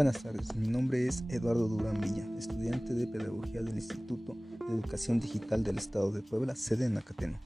Buenas tardes, mi nombre es Eduardo Durán Villa, estudiante de Pedagogía del Instituto de Educación Digital del Estado de Puebla, sede en Acateno.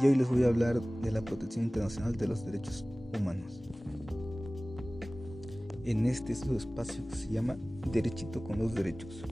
Y hoy les voy a hablar de la protección internacional de los derechos humanos. En este espacio que se llama Derechito con los Derechos.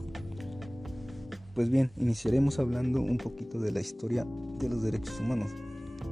Pues bien, iniciaremos hablando un poquito de la historia de los derechos humanos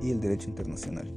y el derecho internacional.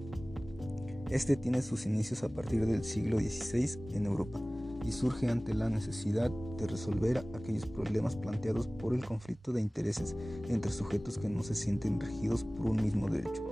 Este tiene sus inicios a partir del siglo XVI en Europa y surge ante la necesidad de resolver aquellos problemas planteados por el conflicto de intereses entre sujetos que no se sienten regidos por un mismo derecho.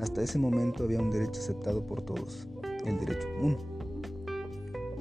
Hasta ese momento había un derecho aceptado por todos, el derecho común.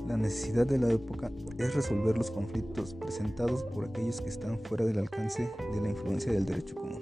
La necesidad de la época es resolver los conflictos presentados por aquellos que están fuera del alcance de la influencia del derecho común.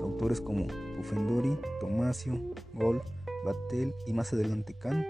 Autores como Ufendori, Tomasio, Gol, Batel y más adelante Kant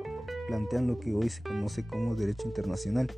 plantean lo que hoy se conoce como derecho internacional,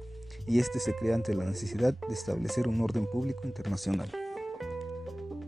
y este se crea ante la necesidad de establecer un orden público internacional.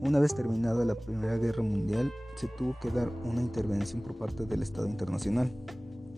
Una vez terminada la Primera Guerra Mundial, se tuvo que dar una intervención por parte del Estado internacional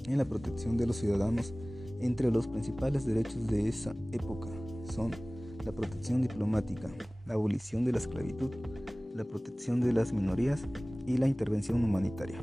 en la protección de los ciudadanos. Entre los principales derechos de esa época son la protección diplomática, la abolición de la esclavitud, la protección de las minorías y la intervención humanitaria.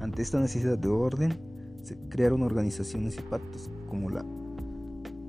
Ante esta necesidad de orden, se crearon organizaciones y pactos como la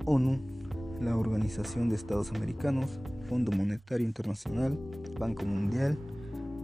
ONU, la Organización de Estados Americanos, Fondo Monetario Internacional, Banco Mundial,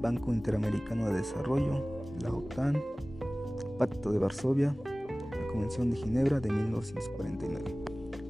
Banco Interamericano de Desarrollo, la OTAN, Pacto de Varsovia, la Convención de Ginebra de 1949.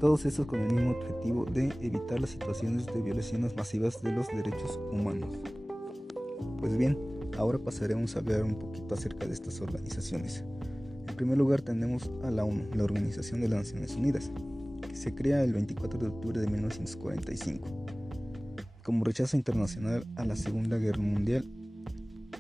Todos estos con el mismo objetivo de evitar las situaciones de violaciones masivas de los derechos humanos. Pues bien, ahora pasaremos a hablar un poquito acerca de estas organizaciones. Primer lugar tenemos a la ONU, la Organización de las Naciones Unidas, que se crea el 24 de octubre de 1945 como rechazo internacional a la Segunda Guerra Mundial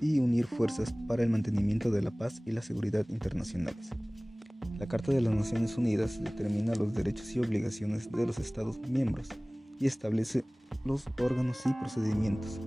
y unir fuerzas para el mantenimiento de la paz y la seguridad internacionales. La Carta de las Naciones Unidas determina los derechos y obligaciones de los Estados miembros y establece los órganos y procedimientos.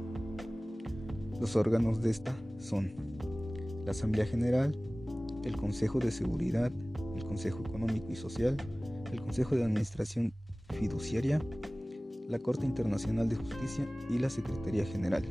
Los órganos de esta son la Asamblea General, el Consejo de Seguridad, el Consejo Económico y Social, el Consejo de Administración Fiduciaria, la Corte Internacional de Justicia y la Secretaría General.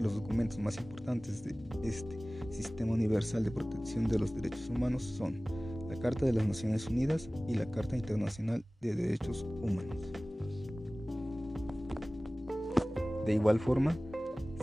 Los documentos más importantes de este Sistema Universal de Protección de los Derechos Humanos son la Carta de las Naciones Unidas y la Carta Internacional de Derechos Humanos. De igual forma,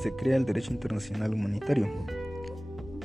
se crea el Derecho Internacional Humanitario,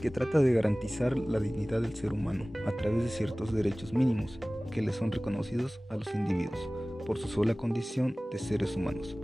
que trata de garantizar la dignidad del ser humano a través de ciertos derechos mínimos que le son reconocidos a los individuos por su sola condición de seres humanos,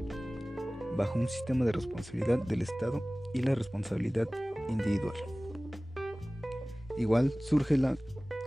bajo un sistema de responsabilidad del Estado y la responsabilidad individual. Igual surge la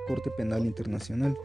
Corte Penal Internacional,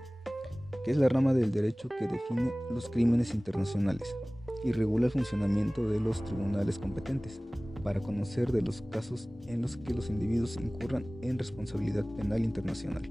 que es la rama del derecho que define los crímenes internacionales y regula el funcionamiento de los tribunales competentes para conocer de los casos en los que los individuos incurran en responsabilidad penal internacional,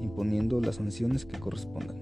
imponiendo las sanciones que correspondan.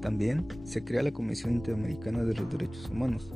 También se crea la Comisión Interamericana de los Derechos Humanos,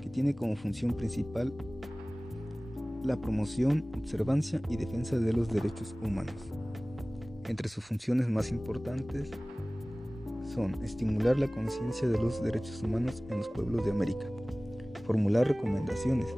que tiene como función principal la promoción, observancia y defensa de los derechos humanos. Entre sus funciones más importantes son estimular la conciencia de los derechos humanos en los pueblos de América, formular recomendaciones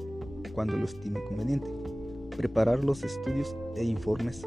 cuando lo estime conveniente, preparar los estudios e informes,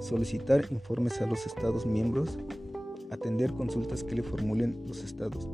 solicitar informes a los Estados miembros, atender consultas que le formulen los Estados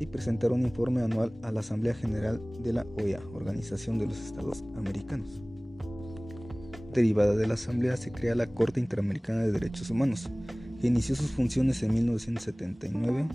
y presentar un informe anual a la Asamblea General de la OEA, Organización de los Estados Americanos. Derivada de la Asamblea se crea la Corte Interamericana de Derechos Humanos, que inició sus funciones en 1979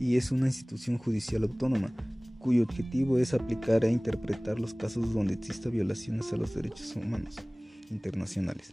y es una institución judicial autónoma cuyo objetivo es aplicar e interpretar los casos donde exista violaciones a los derechos humanos internacionales.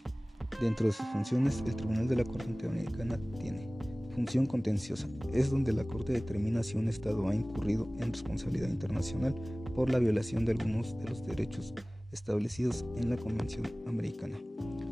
Dentro de sus funciones, el Tribunal de la Corte Interamericana tiene función contenciosa. Es donde la Corte determina si un Estado ha incurrido en responsabilidad internacional por la violación de algunos de los derechos establecidos en la Convención Americana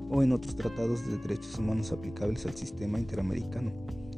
o en otros tratados de derechos humanos aplicables al sistema interamericano.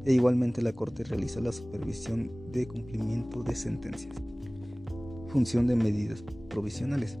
E igualmente la Corte realiza la supervisión de cumplimiento de sentencias. Función de medidas provisionales.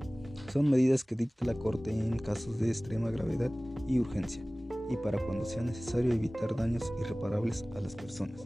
Son medidas que dicta la Corte en casos de extrema gravedad y urgencia, y para cuando sea necesario evitar daños irreparables a las personas.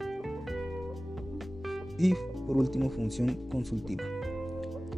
Y por último, función consultiva.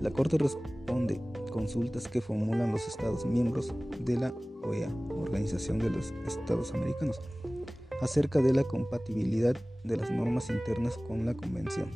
La Corte responde consultas que formulan los Estados miembros de la OEA, Organización de los Estados Americanos, acerca de la compatibilidad de las normas internas con la Convención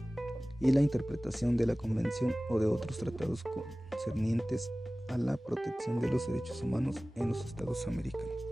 y la interpretación de la Convención o de otros tratados concernientes a la protección de los derechos humanos en los Estados americanos.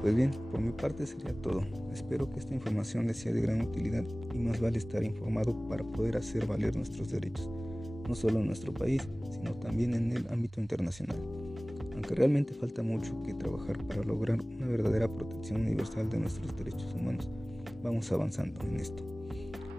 Pues bien, por mi parte sería todo. Espero que esta información les sea de gran utilidad y más vale estar informado para poder hacer valer nuestros derechos, no solo en nuestro país, sino también en el ámbito internacional. Aunque realmente falta mucho que trabajar para lograr una verdadera protección universal de nuestros derechos humanos, vamos avanzando en esto.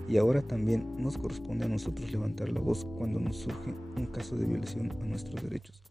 Y ahora también nos corresponde a nosotros levantar la voz cuando nos surge un caso de violación a nuestros derechos.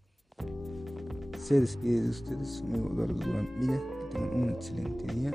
Se despide de ustedes su amigo Eduardo Durán Milla, que tengan un excelente día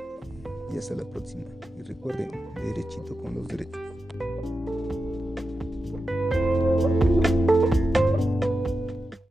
y hasta la próxima. Y recuerden, derechito con los derechos.